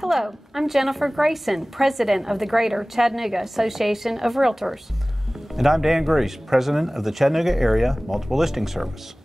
Hello, I'm Jennifer Grayson, President of the Greater Chattanooga Association of Realtors. And I'm Dan Griess, President of the Chattanooga Area Multiple Listing Service.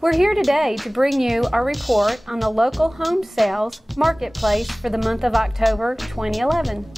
We're here today to bring you our report on the local home sales marketplace for the month of October 2011.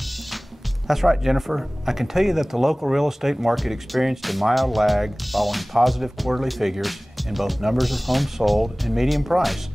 That's right, Jennifer. I can tell you that the local real estate market experienced a mild lag following positive quarterly figures in both numbers of homes sold and median price,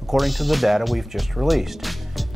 according to the data we've just released.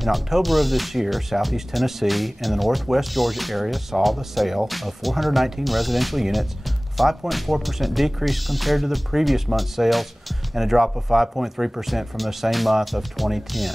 In October of this year, Southeast Tennessee and the Northwest Georgia area saw the sale of 419 residential units, a 5.4% decrease compared to the previous month's sales, and a drop of 5.3% from the same month of 2010.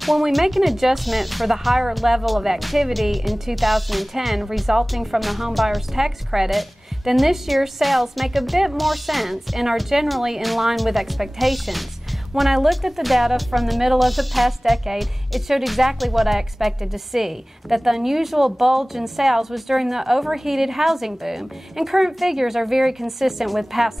When we make an adjustment for the higher level of activity in 2010 resulting from the homebuyer's tax credit, then this year's sales make a bit more sense and are generally in line with expectations. When I looked at the data from the middle of the past decade, it showed exactly what I expected to see that the unusual bulge in sales was during the overheated housing boom, and current figures are very consistent with past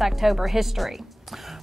October history.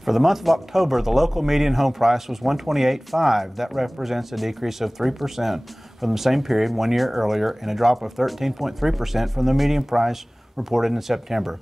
For the month of October, the local median home price was 128.5. That represents a decrease of 3% from the same period one year earlier and a drop of 13.3% from the median price reported in September.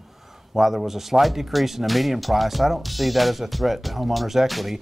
While there was a slight decrease in the median price, I don't see that as a threat to homeowners' equity,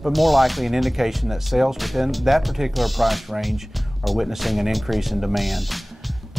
but more likely an indication that sales within that particular price range are witnessing an increase in demand.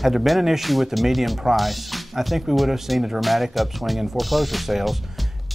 Had there been an issue with the median price, I think we would have seen a dramatic upswing in foreclosure sales,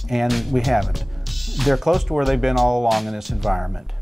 and we haven't. They're close to where they've been all along in this environment.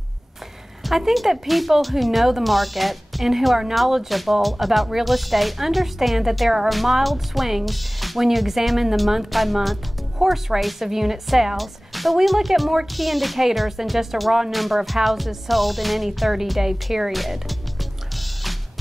I think that people who know the market and who are knowledgeable about real estate understand that there are mild swings when you examine the month by month horse race of unit sales, but we look at more key indicators than just a raw number of houses sold in any 30 day period.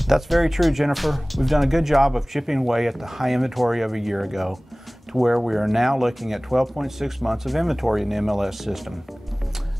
That's very true, Jennifer. We've done a good job of chipping away at the high inventory of a year ago to where we are now looking at 12.6 months of inventory in the MLS system.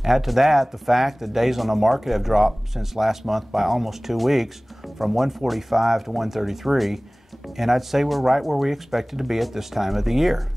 Add to that the fact that days on the market have dropped since last month by almost two weeks from 145 to 133, and I'd say we're right where we expected to be at this time of the year.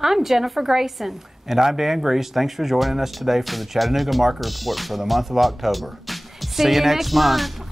I'm Jennifer Grayson. And I'm Dan Griess. Thanks for joining us today for the Chattanooga Market Report for the month of October. See, See you, next, next month. month.